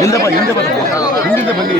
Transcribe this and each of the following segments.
ಹಿಂದೆ ಬಾ ಹಿಂದೆ ಬರಪ್ಪ ಹಿಂದಿಂದ ಬನ್ನಿ.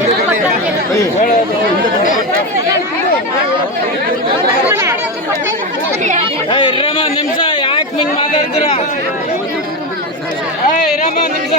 ಇರಮ್ಮ ನಿಮಿಷ ಯಾಕೆ ನಿಂಗೆ ಮಾತಾಡ್ತೀರಾ? ಏಯ್ ಇರಮ್ಮ ನಿಮಿಷ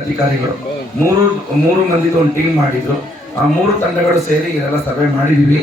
ಅಧಿಕಾರಿಗಳು ಮೂರು ಮೂರು ಮಂದಿದು ಒಂದು ಟೀಮ್ ಮಾಡಿದ್ರು. ಆ ಮೂರು ತಂಡಗಳು ಸೇರಿ ಇದೆಲ್ಲ ಸಭೆ ಮಾಡಿದೀವಿ.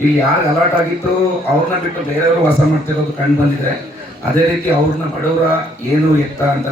ಇಲ್ಲಿ ಯಾರು ಅಲರ್ಟ್ ಆಗಿತ್ತು ಅವ್ರನ್ನ ಬಿಟ್ಟು ಬೇರೆಯವರು ವಾಸ ಮಾಡ್ತಿರೋದು ಕಂಡು ಬಂದಿದೆ. ಅದೇ ರೀತಿ ಅವ್ರನ್ನ ಬಡವರ ಏನು ಎತ್ತ ಅಂತ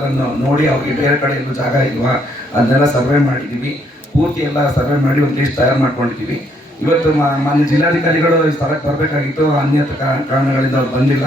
ನೋಡಿ ಅವ್ರಿಗೆ ಬೇರೆ ಕಡೆ ಎಲ್ಲೂ ಜಾಗ ಇಲ್ವಾ? ಅದನ್ನೆಲ್ಲ ಸರ್ವೆ ಮಾಡಿದ್ದೀವಿ ಪೂರ್ತಿ ಎಲ್ಲ ಸರ್ವೆ ಮಾಡಿ ಒಂದು ಲಿಸ್ಟ್ ತಯಾರು ಮಾಡ್ಕೊಂಡಿದ್ದೀವಿ ಇವತ್ತು ಮಾನ್ಯ ಜಿಲ್ಲಾಧಿಕಾರಿಗಳು ಸ್ಥಳಕ್ಕೆ ಬರಬೇಕಾಗಿತ್ತು. ಅನ್ಯತ ಕಾರಣಗಳಿಂದ ಅವ್ರು ಬಂದಿಲ್ಲ.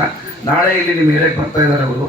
ನಾಳೆ ಇಲ್ಲಿ ನಿಮ್ಮ ಏರಿಯಾಗೆ ಬರ್ತಾ ಇದ್ದಾರೆ ಅವರು.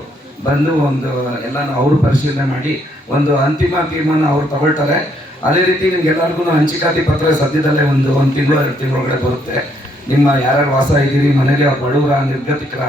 ಬಂದು ಒಂದು ಎಲ್ಲನೂ ಅವರು ಪರಿಶೀಲನೆ ಮಾಡಿ ಒಂದು ಅಂತಿಮ ತೀರ್ಮಾನ ಅವ್ರು ತಗೊಳ್ತಾರೆ. ಅದೇ ರೀತಿ ನಿಮ್ಗೆ ಎಲ್ಲರಿಗೂ ಹಂಚಿಕಾತಿ ಪತ್ರ ಸದ್ಯದಲ್ಲೇ ಒಂದು ಒಂದು ತಿಂಗಳು, ಎರಡು ತಿಂಗಳೊಳಗಡೆ ಬರುತ್ತೆ. ನಿಮ್ಮ ಯಾರ್ಯಾರು ವಾಸ ಇದ್ದೀರಿ ಮನೇಲಿ ಅವ್ರು ಬಡವರ ನಿರ್ಗತಿಕರ,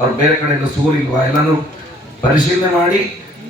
ಅವ್ರು ಬೇರೆ ಕಡೆ ಎಲ್ಲ ಸೂರಿಲ್ವಾ ಎಲ್ಲನೂ ಪರಿಶೀಲನೆ ಮಾಡಿ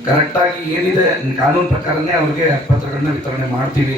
ಕರೆಕ್ಟಾಗಿ ಏನಿದೆ ಕಾನೂನು ಪ್ರಕಾರನೇ ಅವ್ರಿಗೆ ಪತ್ರಗಳನ್ನ ವಿತರಣೆ ಮಾಡ್ತೀವಿ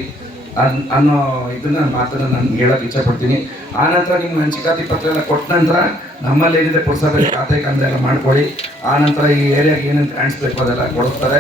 ಅನ್, ಅನ್ನೋ ಇದನ್ನ ಮಾತನ್ನ ನಾನು ಹೇಳಕ್ ಇಚ್ಛಪಡ್ತೀನಿ. ಆ ನಂತರ ನಿಮ್ಮ ಹಂಚಿಕಾತಿ ಪತ್ರ ಎಲ್ಲ ಕೊಟ್ಟ ನಂತರ ನಮ್ಮಲ್ಲಿ ಏನಿದೆ ಪುರಸಭೆ ಖಾತೆ ಕಂದ ಎಲ್ಲ ಮಾಡ್ಕೊಳ್ಳಿ. ಆ ನಂತರ ಈ ಏರಿಯಾಗೆ ಏನಂತ ಕಾಣಿಸ್ಬೇಕು ಅದೆಲ್ಲ ಕೊಡ್ತಾರೆ.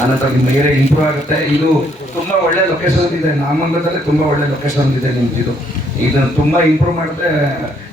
ಆ ನಂತರ ನಿಮ್ಮ ಏರಿಯಾ ಇಂಪ್ರೂವ್ ಆಗುತ್ತೆ. ಇದು ತುಂಬ ಒಳ್ಳೆ ಲೊಕೇಶನ್ ಇದೆ. ನಾಮಂಗಲದಲ್ಲಿ ತುಂಬ ಒಳ್ಳೆ ಲೊಕೇಶನ್ ಇದೆ ನಿಮ್ದು ಇದು. ಇದನ್ನ ತುಂಬಾ ಇಂಪ್ರೂವ್ ಮಾಡಿದ್ರೆ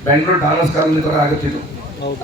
ಬೆಂಗಳೂರು ಡಾಲರ್ಸ್ ಕಾಲೋನಿ ಥರ ಆಗುತ್ತೆ ಇದು.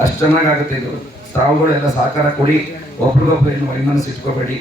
ಅಷ್ಟು ಚೆನ್ನಾಗಿ ಆಗುತ್ತೆ ಇದು. ತಾವುಗಳು ಎಲ್ಲ ಸಹಕಾರ ಕೊಡಿ. ಒಬ್ರಿಗೊಬ್ರು ಏನು ವೈಮನಸ್ಸು ಇಟ್ಕೋಬೇಡಿ.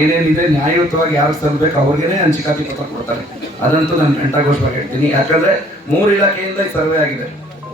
ಏನೇನಿದೆ ನ್ಯಾಯಯುತವಾಗಿ ಯಾರು ತರಬೇಕು ಅವ್ರಿಗೇನೆ ಹಂಚಿಕಾತಿ ಪತ್ರ ಕೊಡ್ತಾರೆ. ಅದಂತೂ ನಾನು ಘಂಟಾಘೋಷವಾಗಿ ಹೇಳ್ತೀನಿ. ಯಾಕಂದ್ರೆ ಮೂರು ಇಲಾಖೆಯಿಂದ ಸರ್ವೆ ಆಗಿದೆ.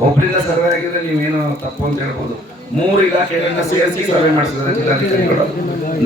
ಒಬ್ಬರಿಂದ ಸರ್ವೆ ಆಗಿದ್ರೆ ನೀವೇನು ತಪ್ಪು ಅಂತ ಹೇಳ್ಬೋದು. ಮೂರು ಇಲಾಖೆಗಳನ್ನ ಸೇರಿಸಿ ಸರ್ವೆ ಮಾಡಿಸಿದ್ದಾರೆ ಜಿಲ್ಲಾಧಿಕಾರಿಗಳು.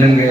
ನಿಮಗೆ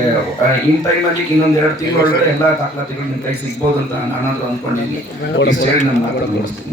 ಇನ್ ಟೈಮ್ ಅಲ್ಲಿ ಇನ್ನೊಂದ್ ಎರಡು ತಿಂಗಳೊಳಗಡೆ ಎಲ್ಲಾ ದಾಖಲಾತಿಗಳು ನಿಮ್ ಕೈ ಸಿಗ್ಬೋದು ಅಂತ ನಾನಾದ್ರೂ ಅನ್ಕೊಂಡಿದ್ದೀನಿ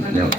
ಧನ್ಯವಾದ.